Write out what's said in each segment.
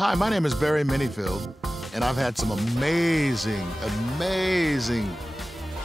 Hi, my name is Barry Minifield, and I've had some amazing, amazing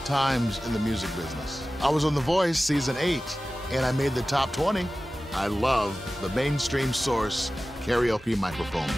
times in the music business. I was on The Voice season eight, and I made the top 20. I love the mainstream source karaoke microphone.